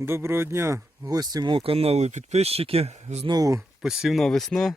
Доброго дня, гості мого каналу і підписчики. Знову посівна весна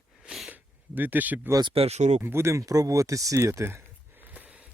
2021 року. Будемо пробувати сіяти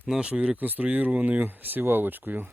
нашою реконструйованою сівалочкою.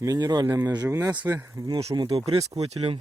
Мінеральне ми вже внесли, вношу мотооприскувателем.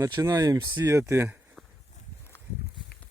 Починаємо сіяти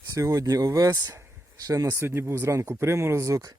сьогодні овес. Ще на сьогодні був зранку приморозок.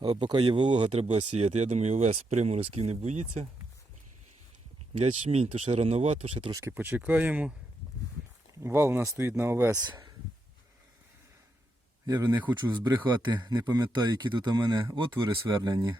Але поки є волога, треба сіяти. Я думаю, овес приморозків не боїться. Ячмінь то ще рановато, ще трошки почекаємо. Вал у нас стоїть на овес. Я вже не хочу збрехати, не пам'ятаю, які тут у мене отвори сверлені.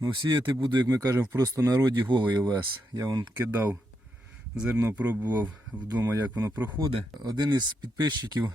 Ну, сіяти буду, як ми кажемо, в простонароді голий овес. Я вон кидав зерно пробував вдома, як воно проходить. Один із підписчиків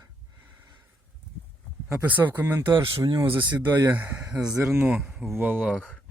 написав коментар, що в нього засідає зерно в валах.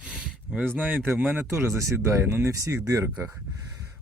Ви знаєте, в мене теж засідає, але не в всіх дирках.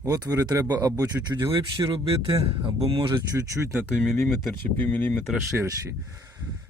Отвори треба або чуть-чуть глибші робити, або може чуть-чуть на той міліметр чи пів міліметра ширші.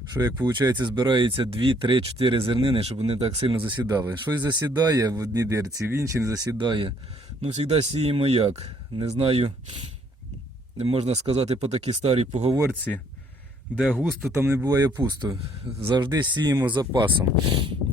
Що як виходить, збирається 2, 3, 4 зернини, щоб вони так сильно засідали. Щось засідає в одній дирці, в іншій не засідає. Ну, завжди сіємо як. Не знаю, можна сказати по такій старій поговорці, де густо, там не буває пусто. Завжди сіємо запасом.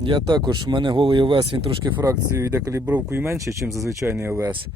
Я також, в мене голий овес, він трошки фракцією йде калібровкою менше, ніж зазвичайний овес.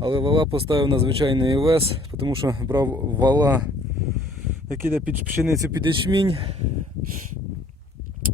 Але вала поставив на звичайний овес, тому що брав вала, який йде під пшеницю під ячмінь.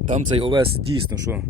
Там цей овес дійсно, що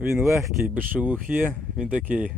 він легкий, без шелухи, він такий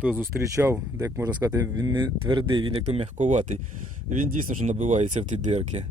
хто зустрічав, як можна сказати, він не твердий, він як то м'ягковатий. Він дійсно що набивається в ті дирки.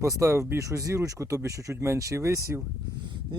Поставив більшу зірочку, тобі чуть менший висів.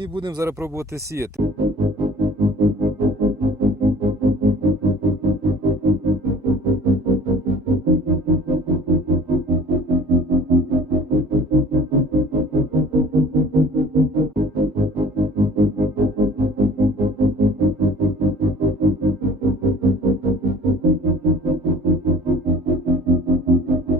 І будемо зараз пробувати сіяти.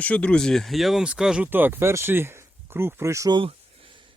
Ну що, друзі, я вам скажу так. Перший круг пройшов,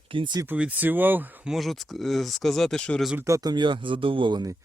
кінці повідсівав. Можу е, сказати, що результатом я задоволений.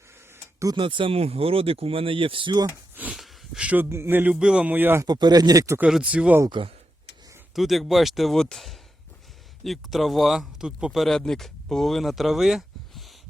Тут на цьому городику в мене є все, що не любила моя попередня, як то кажуть, сівалка. Тут, як бачите, от і трава, тут попередник половина трави,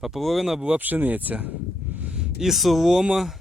а половина була пшениця. І солома,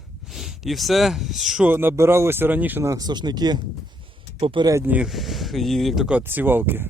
і все, що набиралося раніше на сошники попередніх, як то кажуть, сівалки.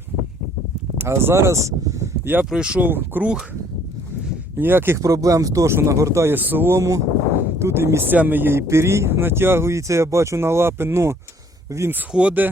А зараз я пройшов круг, ніяких проблем з того, що нагортає солому. Тут і місцями є і пірій натягується, я бачу на лапи, але він сходить.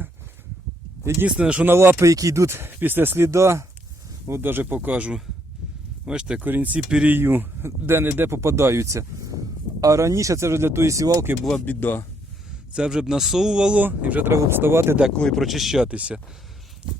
Єдине, що на лапи, які йдуть після сліда, от навіть покажу. Бачите, корінці пірію, де-не-де попадаються. А раніше це вже для тої сівалки була біда. Це вже б насовувало і вже треба вставати деколи прочищатися.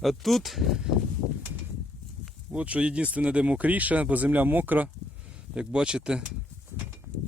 А тут, от що єдине, де мокріше, бо земля мокра, як бачите,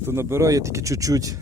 то набирає тільки чуть-чуть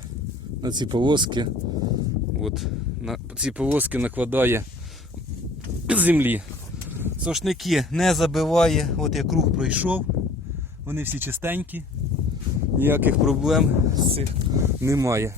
на ці полоски. От, на ці полоски накладає землі. Сошники не забиває, от я круг пройшов, вони всі чистенькі, ніяких проблем з цих немає.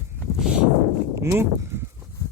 Ну,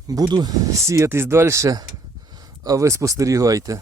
буду сіятись далі, а ви спостерігайте.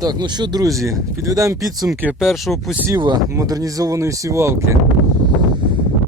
Так, ну що, друзі, підведемо підсумки першого посіва модернізованої сівалки.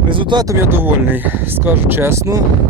Результатом я довольний, скажу чесно.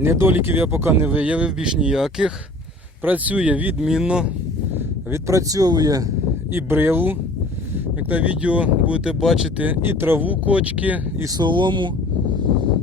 Недоліків я поки не виявив більш ніяких. Працює відмінно, відпрацьовує і бриву, як на відео будете бачити, і траву кочки, і солому.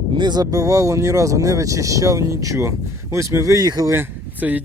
Не забивало ні разу, не вичищав нічого. Ось ми виїхали, це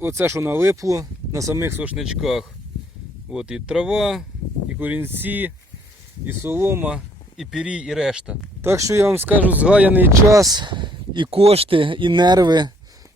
оце що налипло на самих сошничках. От і трава, і корінці, і солома, і пірій, і решта. Так що я вам скажу, згаяний час, і кошти, і нерви,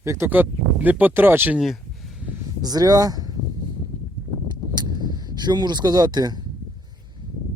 як то кажуть, не потрачені зря. Що можу сказати?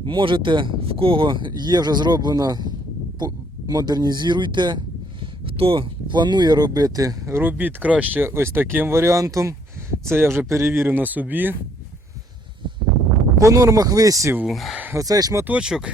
Можете, в кого є вже зроблена, модернізуйте. Хто планує робити, робіть краще ось таким варіантом. Це я вже перевірив на собі. По нормах висіву. Оцей шматочок,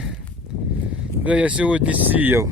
де я сьогодні сіяв.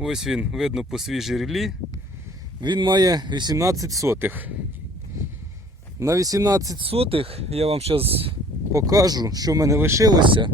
Ось він, видно по свіжій рілі. Він має 18 сотих. На 18 сотих я вам зараз покажу, що в мене лишилося.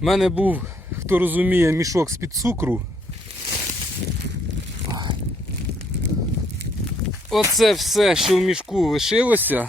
У мене був, хто розуміє, мішок з-під цукру. Оце все, що в мішку лишилося.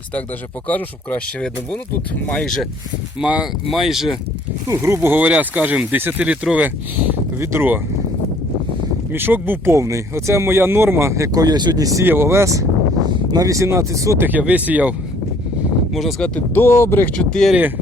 Ось так навіть покажу, щоб краще видно. Воно тут майже, майже, ну, грубо говоря, скажімо, 10-літрове відро. Мішок був повний. Оце моя норма, якою я сьогодні сіяв овес. На 18 сотих я висіяв, можна сказати, добрих 4,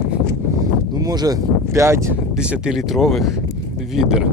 ну може 5 10-літрових відер.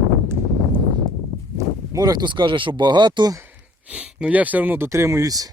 Може хто скаже, що багато, але я все одно дотримуюсь,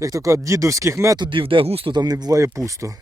як то кажуть, дідовських методів, де густо, там не буває пусто.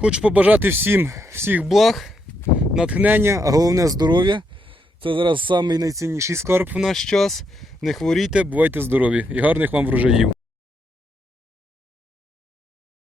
Хочу побажати всім всіх благ, натхнення, а головне здоров'я. Це зараз найцінніший скарб в наш час. Не хворійте, бувайте здорові і гарних вам врожаїв.